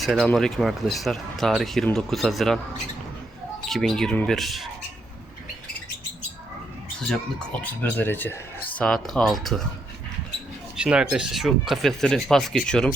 Selamünaleyküm arkadaşlar. Tarih 29 Haziran 2021. Sıcaklık 31 derece. Saat 6. Şimdi arkadaşlar şu kafesleri pas geçiyorum.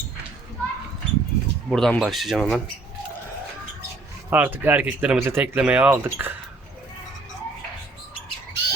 Buradan başlayacağım hemen. Artık erkeklerimizi teklemeye aldık.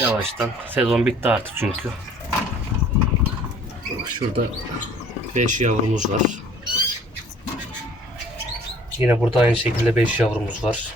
Yavaştan. Sezon bitti artık çünkü. Şurada 5 yavrumuz var. Yine burada aynı şekilde 5 yavrumuz var.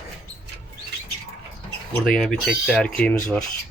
Burada yine bir tekli erkeğimiz var.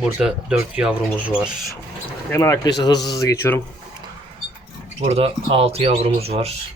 Burada 4 yavrumuz var. Hemen arkadaşlar hızlı hızlı geçiyorum. Burada 6 yavrumuz var.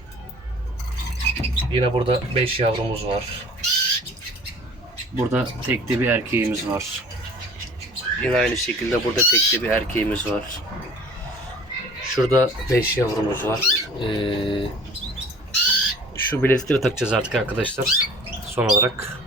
Yine burada 5 yavrumuz var. Burada tekli bir erkeğimiz var. Yine aynı şekilde burada tekli bir erkeğimiz var. Şurada 5 yavrumuz var. Ee, şu bilezikleri takacağız artık arkadaşlar. Son olarak.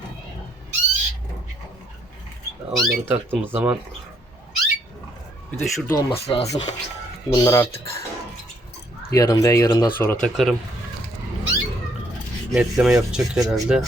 Onları taktığımız zaman bir de şurada olması lazım. Bunları artık yarın veya yarından sonra takarım. Netleme yapacak herhalde.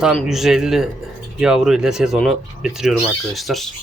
Tam 150 yavru ile sezonu bitiriyorum arkadaşlar.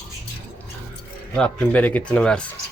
Rabbim bereketini versin.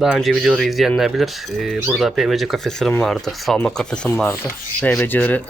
Daha önce videoları izleyenler bilir. Ee, burada PVC kafeslerim vardı. Salma kafesim vardı. PVC'leri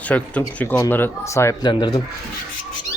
söktüm çünkü onları sahiplendirdim.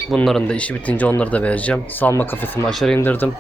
Bunların da işi bitince onları da vereceğim. Salma kafesimi aşağı indirdim.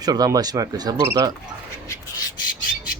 Şuradan başlayayım arkadaşlar. Burada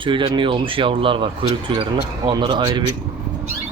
tüylerini olmuş yavrular var. Kuyruk tüylerini. Onları ayrı bir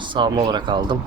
salma olarak aldım.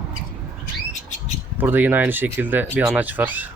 Burada yine aynı şekilde bir anaç var.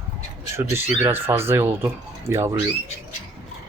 Şu dişi biraz fazla yoldu. Yavruyu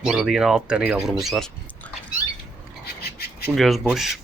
Burada da yine alt tane yavrumuz var. Bu göz boş.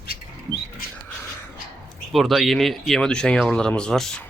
Burada yeni yeme düşen yavrularımız var.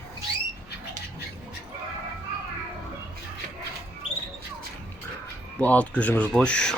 Bu alt gözümüz boş.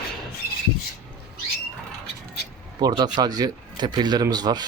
Burada sadece tepelilerimiz var.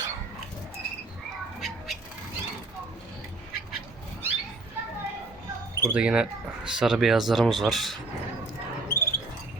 Burada yine sarı beyazlarımız var.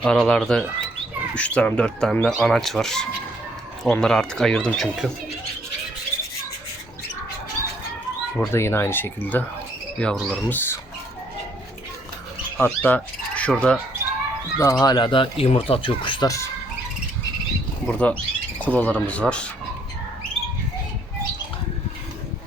Aralarda 3 tane 4 tane anaç var. Onları artık ayırdım çünkü. Burada yine aynı şekilde yavrularımız. Hatta şurada daha hala da yumurta atıyor kuşlar. Burada kulalarımız var.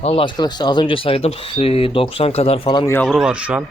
Allah arkadaşlar az önce saydım Ee, 90 kadar falan yavru var şu an.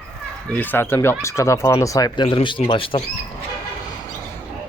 Ee, Zaten bir 60 kadar falan da sahiplendirmiştim baştan.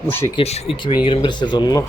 Bu şekil 2021 sezonunu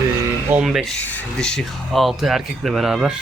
e, 15 dişi 6 erkekle beraber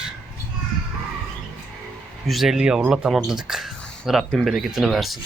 150 yavrula tamamladık. Rabbim bereketini versin.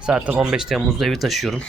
Zaten 15 Temmuz'da evi taşıyorum.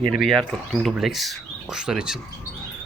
Yeni bir yer tuttum dubleks kuşlar için.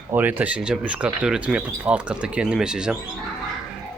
Orayı taşınacağım. Üst katta üretim yapıp alt katta kendim yaşayacağım.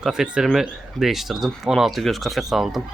Kafetlerimi değiştirdim. 16 göz kafet aldım.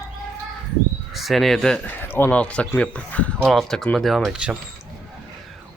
Seneye de 16 takım yapıp 16 takımla devam edeceğim.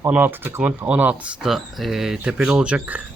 16 takımın 16'sı da e, tepeli olacak.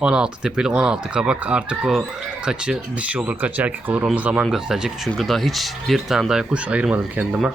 16 tepeli 16 kabak artık o kaçı dişi olur kaçı erkek olur onu zaman gösterecek. Çünkü daha hiç bir tane daha kuş ayırmadım kendime.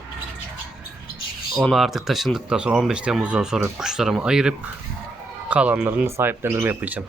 Onu artık taşındıktan sonra 15 Temmuz'dan sonra kuşlarımı ayırıp kalanlarını sahiplendirme yapacağım.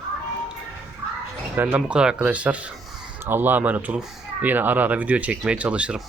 Benden bu kadar arkadaşlar. Allah'a emanet olun. Yine ara ara video çekmeye çalışırım.